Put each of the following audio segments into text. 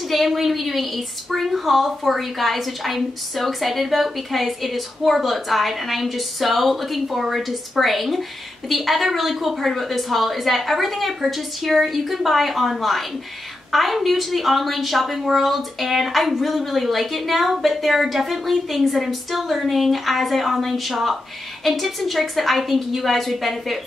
today I'm going to be doing a spring haul for you guys which I'm so excited about because it is horrible outside and I'm just so looking forward to spring. But the other really cool part about this haul is that everything I purchased here you can buy online. I am new to the online shopping world and I really really like it now but there are definitely things that I'm still learning as I online shop and tips and tricks that I think you guys would benefit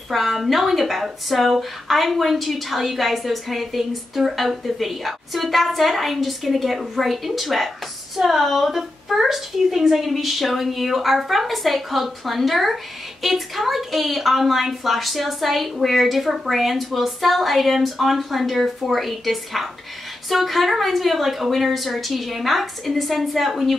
from knowing about so I'm going to tell you guys those kind of things throughout the video. So with that said I'm just gonna get right into it. So the first few things I'm going to be showing you are from a site called PLNDR. It's kind of like a online flash sale site where different brands will sell items on PLNDR for a discount. So it kind of reminds me of like a Winners or a TJ Maxx in the sense that when you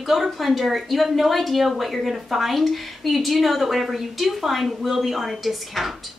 go to PLNDR, you have no idea what you're going to find, but you do know that whatever you do find will be on a discount.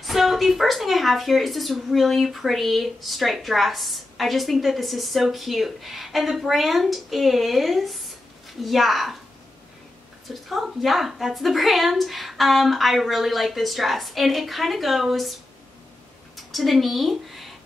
So the first thing I have here is this really pretty striped dress. I just think that this is so cute. And the brand is, yeah, that's what it's called. Yeah, that's the brand. Um, I really like this dress. And it kind of goes to the knee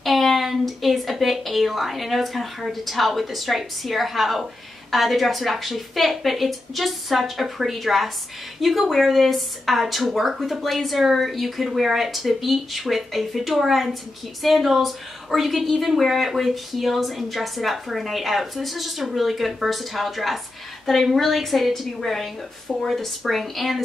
and is a bit A-line. I know it's kind of hard to tell with the stripes here how uh, the dress would actually fit, but it's just such a pretty dress. You could wear this uh, to work with a blazer, you could wear it to the beach with a fedora and some cute sandals, or you could even wear it with heels and dress it up for a night out. So this is just a really good versatile dress that I'm really excited to be wearing for the spring and the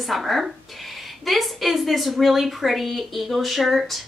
summer. This is this really pretty eagle shirt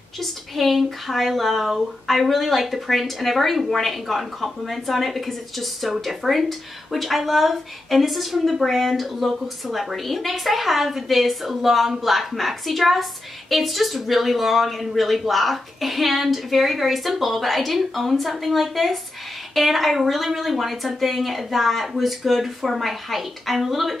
just pink, high-low. I really like the print and I've already worn it and gotten compliments on it because it's just so different, which I love. And this is from the brand Local Celebrity. Next I have this long black maxi dress. It's just really long and really black and very, very simple, but I didn't own something like this and I really really wanted something that was good for my height. I'm a little bit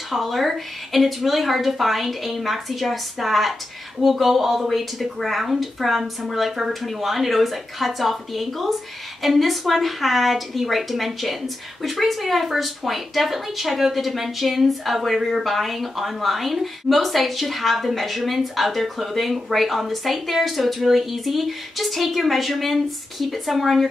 taller and it's really hard to find a maxi dress that will go all the way to the ground from somewhere like Forever 21. It always like cuts off at the ankles and this one had the right dimensions which brings me to my first point. Definitely check out the dimensions of whatever you're buying online. Most sites should have the measurements of their clothing right on the site there so it's really easy. Just take your measurements, keep it somewhere on your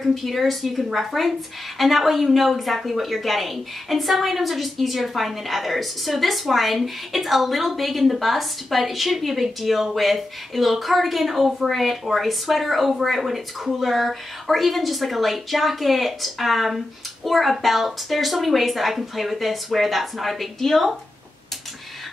computer so you can reference and that way you know exactly what you're getting. And some items are just easier to find than others. So this one, it's a little big in the bust, but it shouldn't be a big deal with a little cardigan over it or a sweater over it when it's cooler, or even just like a light jacket um, or a belt. There's so many ways that I can play with this where that's not a big deal.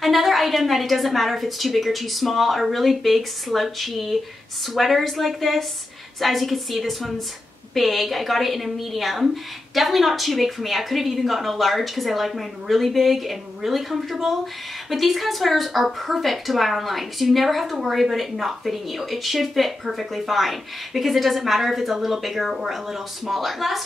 Another item that it doesn't matter if it's too big or too small are really big slouchy sweaters like this. So as you can see, this one's big. I got it in a medium. Definitely not too big for me. I could have even gotten a large because I like mine really big and really comfortable. But these kind of sweaters are perfect to buy online because you never have to worry about it not fitting you. It should fit perfectly fine because it doesn't matter if it's a little bigger or a little smaller. Last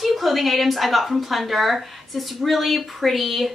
few clothing items I got from PLNDR. It's this really pretty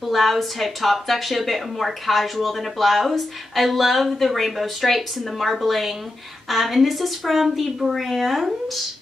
blouse type top. It's actually a bit more casual than a blouse. I love the rainbow stripes and the marbling. Um, and this is from the brand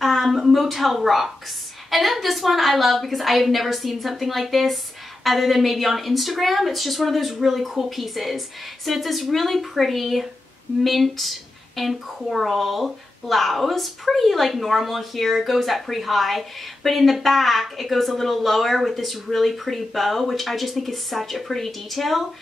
um, Motel Rocks. And then this one I love because I have never seen something like this other than maybe on Instagram. It's just one of those really cool pieces. So it's this really pretty mint and coral blouse. Pretty like normal here, it goes up pretty high. But in the back, it goes a little lower with this really pretty bow, which I just think is such a pretty detail.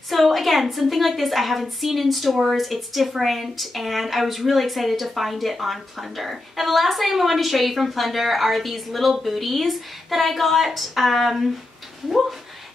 So again, something like this I haven't seen in stores, it's different, and I was really excited to find it on PLNDR. Now the last item I wanted to show you from PLNDR are these little booties that I got. Um,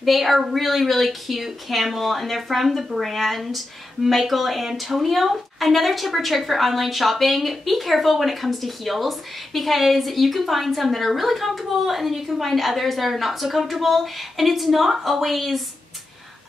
they are really, really cute camel and they're from the brand Michael Antonio. Another tip or trick for online shopping, be careful when it comes to heels because you can find some that are really comfortable and then you can find others that are not so comfortable and it's not always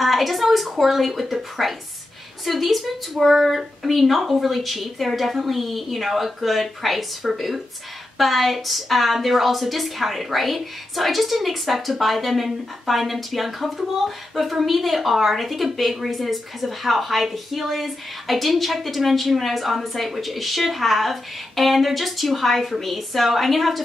uh, it doesn't always correlate with the price. So these boots were, I mean, not overly cheap. They were definitely, you know, a good price for boots but um, they were also discounted, right? So I just didn't expect to buy them and find them to be uncomfortable, but for me they are, and I think a big reason is because of how high the heel is. I didn't check the dimension when I was on the site, which I should have, and they're just too high for me. So I'm gonna have to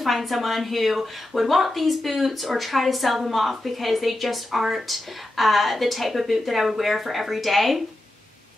find someone who would want these boots or try to sell them off because they just aren't uh, the type of boot that I would wear for every day.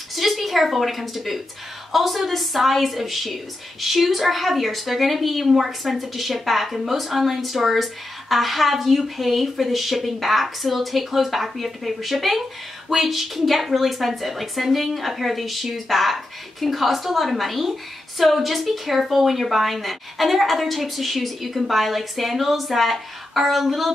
So just be careful when it comes to boots. Also the size of shoes. Shoes are heavier, so they're gonna be more expensive to ship back and most online stores uh, have you pay for the shipping back. So they'll take clothes back, but you have to pay for shipping, which can get really expensive. Like sending a pair of these shoes back can cost a lot of money. So just be careful when you're buying them. And there are other types of shoes that you can buy like sandals that are a little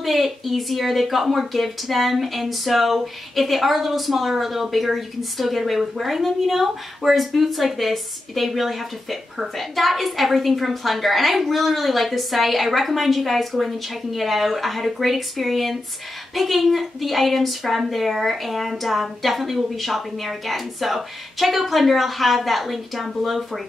bit easier. They've got more give to them and so if they are a little smaller or a little bigger you can still get away with wearing them, you know? Whereas boots like this, they really have to fit perfect. That is everything from PLNDR and I really, really like this site. I recommend you guys going and checking it out. I had a great experience picking the items from there and um, definitely will be shopping there again. So check out PLNDR. I'll have that link down below for you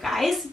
guys.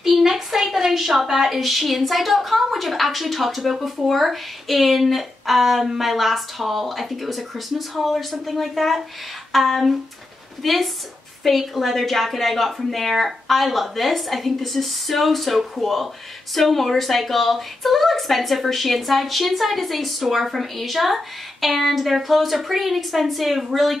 The next site that I shop at is Sheinside.com, which I've actually talked about before in um, my last haul. I think it was a Christmas haul or something like that. Um, this fake leather jacket I got from there. I love this. I think this is so, so cool. So motorcycle. It's a little expensive for Sheinside. Sheinside is a store from Asia and their clothes are pretty inexpensive, really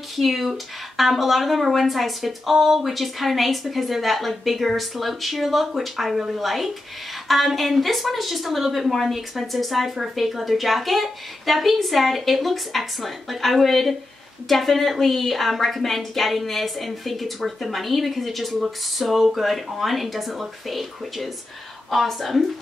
cute. Um, a lot of them are one size fits all, which is kind of nice because they're that like bigger slouchier look, which I really like. Um, and this one is just a little bit more on the expensive side for a fake leather jacket. That being said, it looks excellent. Like I would definitely um, recommend getting this and think it's worth the money because it just looks so good on and doesn't look fake, which is awesome.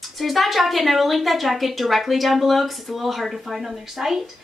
So there's that jacket and I will link that jacket directly down below because it's a little hard to find on their site.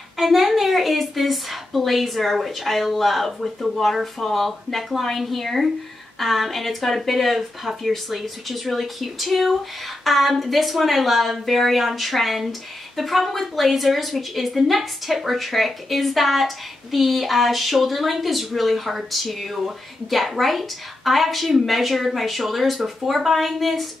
And then there is this blazer, which I love with the waterfall neckline here. Um, and it's got a bit of puffier sleeves, which is really cute too. Um, this one I love, very on trend. The problem with blazers, which is the next tip or trick, is that the uh, shoulder length is really hard to get right. I actually measured my shoulders before buying this,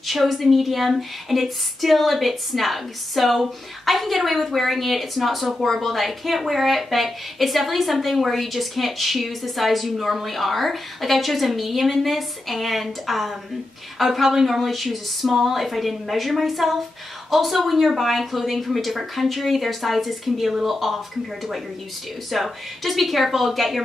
chose the medium, and it's still a bit snug. So I can get away with wearing it. It's not so horrible that I can't wear it, but it's definitely something where you just can't choose the size you normally are. Like I chose a medium in this, and um, I would probably normally choose a small if I didn't measure myself. Also, when you're buying clothing from a different country, their sizes can be a little off compared to what you're used to. So just be careful, get your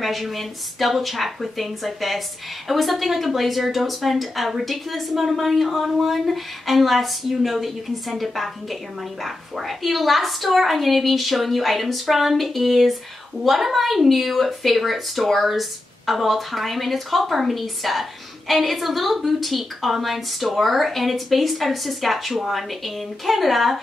measurements, double check with things like this. And with something like a blazer, don't spend a ridiculous amount of money on one unless you know that you can send it back and get your money back for it. The last store I'm going to be showing you items from is one of my new favorite stores of all time and it's called Farminista and it's a little boutique online store and it's based out of Saskatchewan in Canada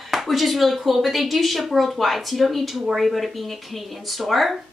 which is really cool but they do ship worldwide so you don't need to worry about it being a Canadian store.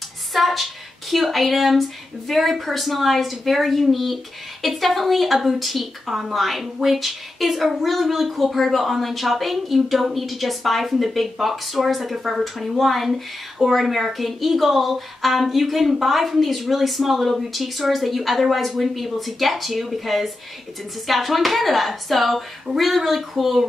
Such cute items, very personalized, very unique. It's definitely a boutique online, which is a really, really cool part about online shopping. You don't need to just buy from the big box stores like a Forever 21 or an American Eagle. Um, you can buy from these really small little boutique stores that you otherwise wouldn't be able to get to because it's in Saskatchewan, Canada. So really, really cool,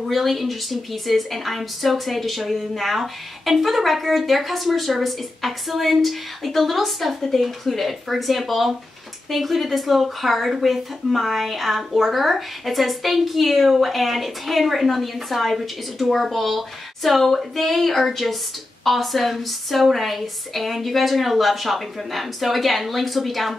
really interesting pieces and I'm so excited to show you them now. And for the record, their customer service is excellent. Like the little stuff that they included. For example, they included this little card with my um, order. It says thank you and it's handwritten on the inside which is adorable. So they are just awesome, so nice, and you guys are going to love shopping from them. So again, links will be down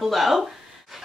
below.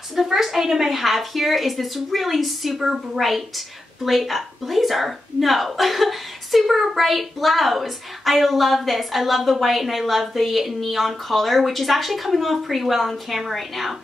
So the first item I have here is this really super bright bla uh, blazer? No. super bright blouse. I love this. I love the white and I love the neon collar, which is actually coming off pretty well on camera right now.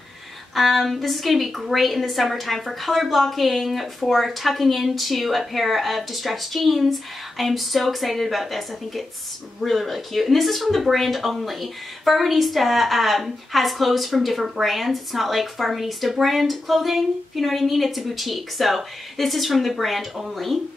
Um, this is going to be great in the summertime for color blocking, for tucking into a pair of distressed jeans. I am so excited about this. I think it's really, really cute. And this is from the brand only. Farminista um, has clothes from different brands. It's not like Farminista brand clothing, if you know what I mean. It's a boutique. So this is from the brand only.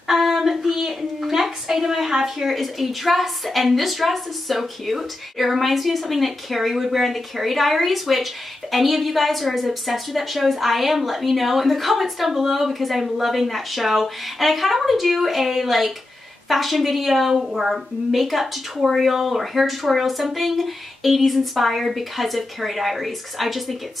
Um, the next item I have here is a dress, and this dress is so cute. It reminds me of something that Carrie would wear in the Carrie Diaries, which if any of you guys are as obsessed with that show as I am, let me know in the comments down below because I'm loving that show. And I kind of want to do a like fashion video or makeup tutorial or hair tutorial, something 80s inspired because of Carrie Diaries because I just think it's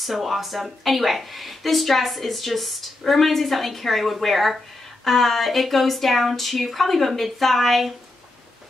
so awesome. Anyway, this dress is just, reminds me of something Carrie would wear. Uh, it goes down to probably about mid-thigh.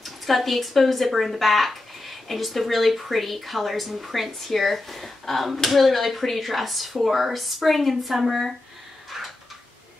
It's got the exposed zipper in the back. and just the really pretty colors and prints here. Um, really, really pretty dress for spring and summer.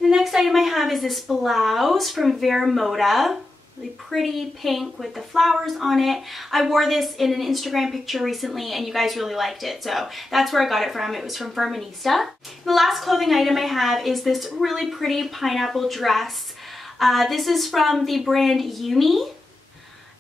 The next item I have is this blouse from Vero Moda really pretty pink with the flowers on it. I wore this in an Instagram picture recently and you guys really liked it, so that's where I got it from. It was from Farminista. The last clothing item I have is this really pretty pineapple dress. Uh, this is from the brand Yumi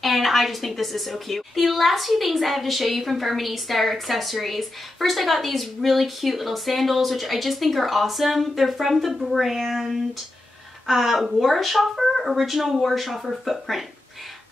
and I just think this is so cute. The last few things I have to show you from Farminista are accessories. First I got these really cute little sandals which I just think are awesome. They're from the brand uh, Wörishofer, original Wörishofer footprint.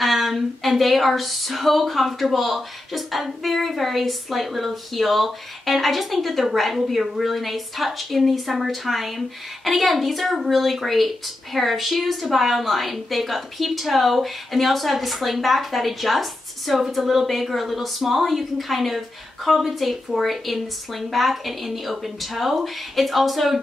Um, and they are so comfortable, just a very, very slight little heel. And I just think that the red will be a really nice touch in the summertime. And again, these are a really great pair of shoes to buy online. They've got the peep toe, and they also have the sling back that adjusts so if it's a little big or a little small, you can kind of compensate for it in the sling back and in the open toe. It's also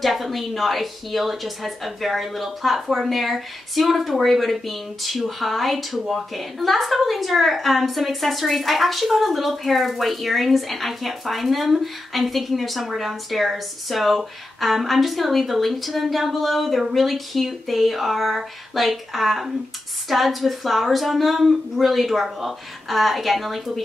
definitely not a heel. It just has a very little platform there. So you won't have to worry about it being too high to walk in. The last couple things are um, some accessories. I actually got a little pair of white earrings and I can't find them. I'm thinking they're somewhere downstairs. So um, I'm just to leave the link to them down below. They're really cute. They are like um, studs with flowers on them. Really adorable. Uh, again, the link will be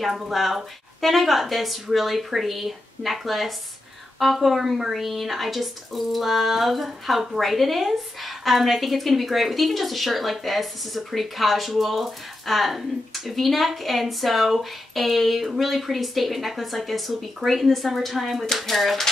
down below. Then I got this really pretty necklace aquamarine. I just love how bright it is. Um, and I think it's going to be great with even just a shirt like this. This is a pretty casual um, v-neck and so a really pretty statement necklace like this will be great in the summertime with a pair of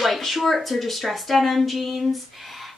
white shorts or distressed denim jeans.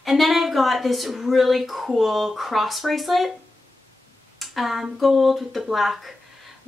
And then I've got this really cool cross bracelet um, gold with the black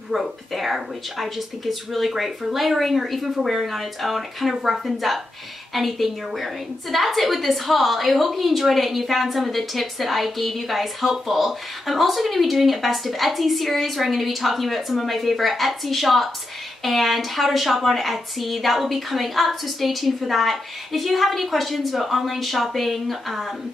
rope there, which I just think is really great for layering or even for wearing on its own. It kind of roughens up anything you're wearing. So that's it with this haul. I hope you enjoyed it and you found some of the tips that I gave you guys helpful. I'm also going to be doing a best of Etsy series where I'm going to be talking about some of my favorite Etsy shops and how to shop on Etsy. That will be coming up, so stay tuned for that. If you have any questions about online shopping, um,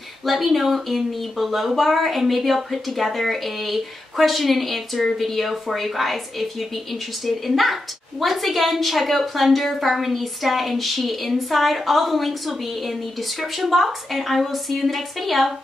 let me know in the below bar and maybe I'll put together a question and answer video for you guys if you'd be interested in that. Once again, check out PLNDR, Farminista, and She Inside. All the links will be in the description box and I will see you in the next video.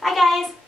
Bye guys!